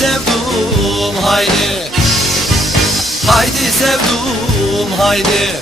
sevdum haydi. Haydi sevdum haydi.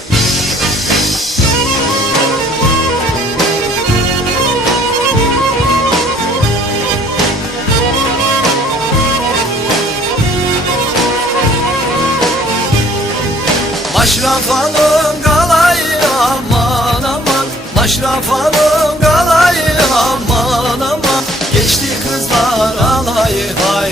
Maşrafalım galayı aman aman. Maşrafalım galayı aman aman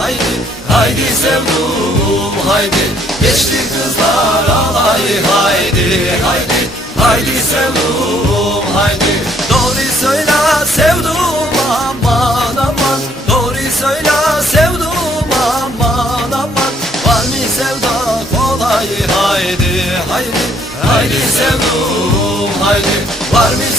haydi haydi sevdum haydi. Geçti kızlar alayı haydi haydi. Haydi sevdum haydi. Doğru söyle sevdum aman aman. Doğru söyle sevdum aman aman. Var mı sevda kolay haydi haydi. Haydi sevdum haydi. Var mı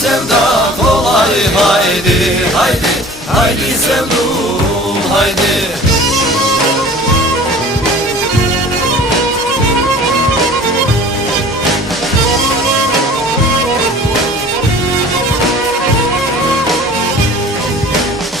sevda kolay haydi haydi. Haydi sevdum haydi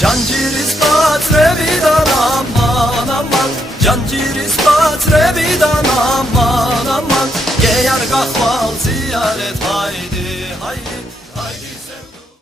Canciris patrevidan aman aman. Canciris patrevidan aman aman. Geyar kahval ziyaret haydi haydi